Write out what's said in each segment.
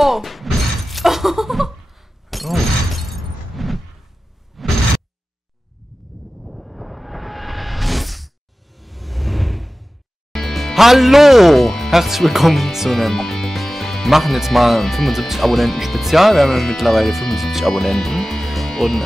Oh. Oh. Hallo! Herzlich willkommen zu einem. Wir machen jetzt mal ein 75 Abonnenten Spezial. Wir haben ja mittlerweile 75 Abonnenten. Und äh,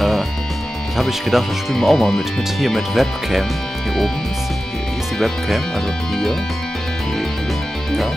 das habe ich gedacht, das spielen wir auch mal mit. Mit hier mit Webcam. Hier oben ist, hier ist die Webcam. Also hier. Hier, hier. Ja.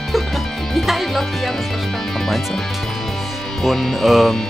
Ja, ich glaube, die haben es verstanden. Meinst du? Und ähm,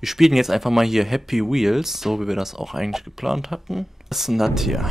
wir spielen jetzt einfach mal hier Happy Wheels, so wie wir das auch eigentlich geplant hatten. Was ist denn das hier?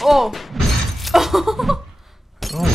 Oh. Oh.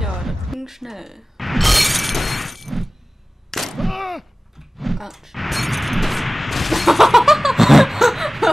Ja, das ging schnell. Autsch.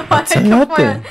Was ist denn das denn?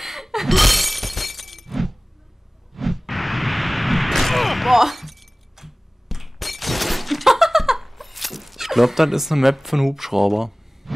Glaube, das ist eine Map für einen Hubschrauber.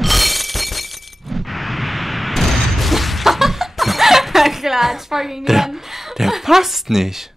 Klar, ich voll gegen die Wand. Der passt nicht.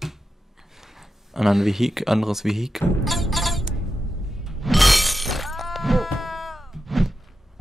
An ein Vehik anderes Vehikel.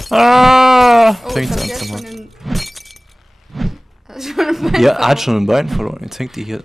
Ah! Oh, Fängt an zu machen. Ja, er hat schon ein Bein verloren. Jetzt hängt die hier.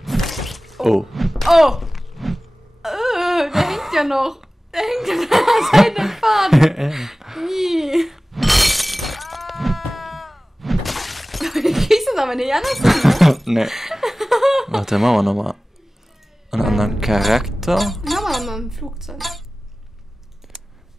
Oh. Oh. Äh, der hängt ja noch. Ja an im Faden. Ih. Ich krieg's das aber nicht anders. nee. Warte, machen wir nochmal. Einen anderen Charakter. Machen wir mal im Flugzeug.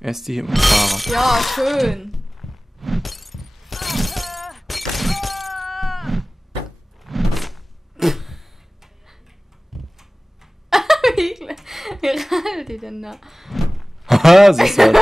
Erst die hier mit dem Fahrrad. Ja, schön. Wie kle- radelt die denn da? Haha, siehst du.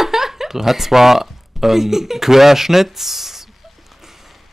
Du hat zwar ähm, Querschnitts.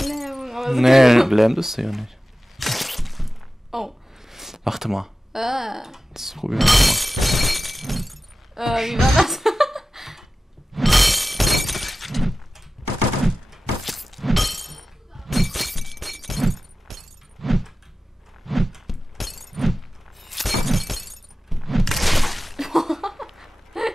Lähmung, aber so Nee, lähmt ist sie ja nicht. Oh. Warte mal. Äh, Das probieren wir mal. äh, wie war das?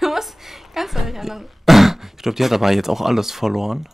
du musst ganz ehrlich anderen. Ich glaube, die hat aber jetzt auch alles verloren.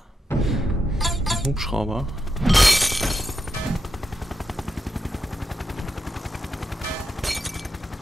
Hubschrauber.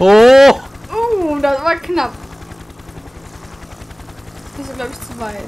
Hoch! Uh, das war knapp. Das ist, glaube ich, zu weit.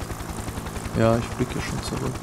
Ja, ich blicke schon zurück.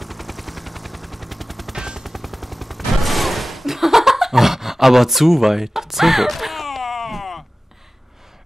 Aber zu weit. Zurück.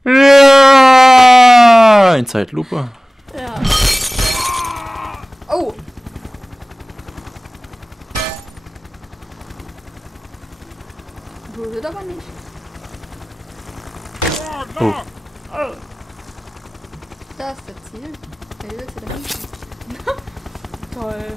Ja! In Zeitlupe. Oh. Berührt aber nicht. Oh. Da ist das Ziel. Wer willst du denn hin? Toll.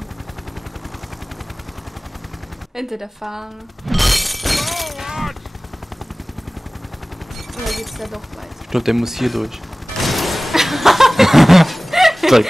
Hinter der Fahne. Oder geht's da doch weiter? Ich glaube, der muss hier durch. das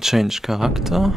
Change Charakter.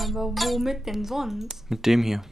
Aber womit denn sonst? Mit dem hier.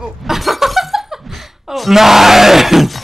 Oh. oh. Nein!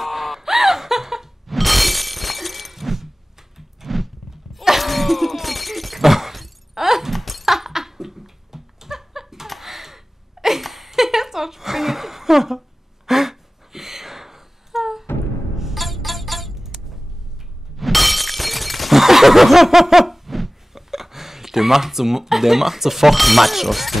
Der macht, so, der macht sofort Matsch aus dem.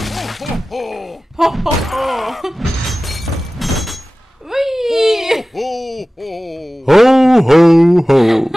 Ho, ho, ho.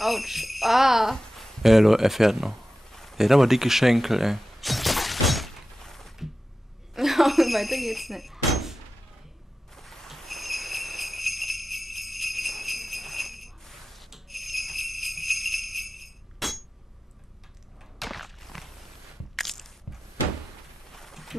Autsch. Ah. Ja, Leute, er fährt noch. Der hat aber dicke Schenkel, ey. Weiter geht's nicht.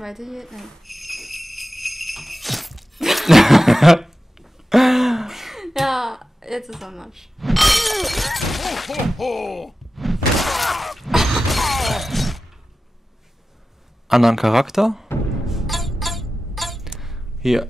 Weiter geht nicht. ja, jetzt ist er matsch. Anderen Charakter. Hier.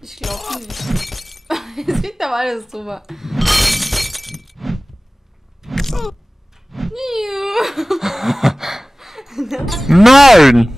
Ich glaube nicht. Jetzt liegt aber alles drüber. Nein!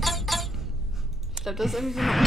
Ich glaube, das ist irgendwie so eine.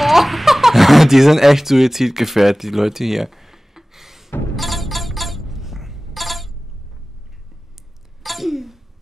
Oh. die sind echt suizidgefährdet, die Leute hier.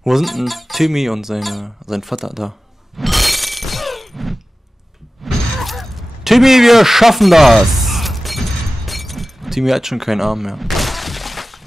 Wo sind denn Timmy und seine, sein Vater da? Timmy, wir schaffen das! Timmy hat schon keinen Arm mehr.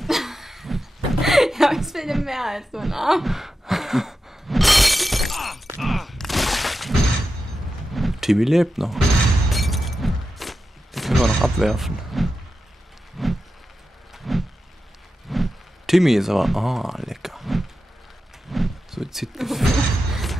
ja, ich will dir mehr als nur einen Arm. Timmy lebt noch. Den können wir noch abwerfen. Timmy ist aber... Oh, lecker. Suizidgefühl.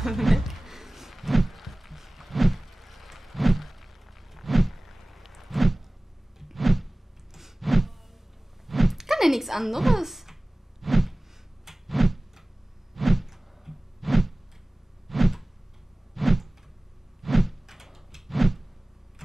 nichts anderes.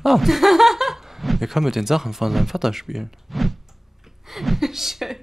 Ah. er kann mit den Sachen von seinem Vater spielen. Schön.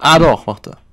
Ah doch, macht er.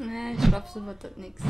Nee, ich glaube, so wird das nichts.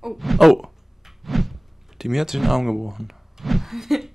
Oh. Oh. Timmy hat sich den Arm gebrochen.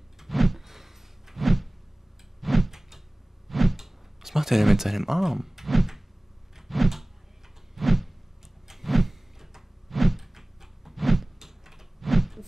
Was macht er denn mit seinem Arm?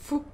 Fupp.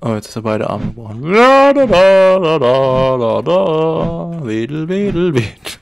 Oh, jetzt ist er beide Arme gebrochen. La, da, da, da, da, da, da. Wedel, wedel, wedel.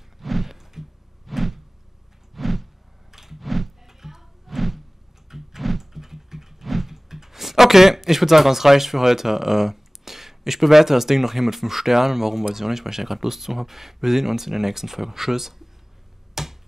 Okay, ich würde sagen, es reicht für heute. Äh, ich bewerte das Ding noch hier mit 5 Sternen. Warum weiß ich auch nicht, weil ich da gerade Lust zu habe. Wir sehen uns in der nächsten Folge. Tschüss.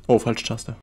Oh, falsche Taste.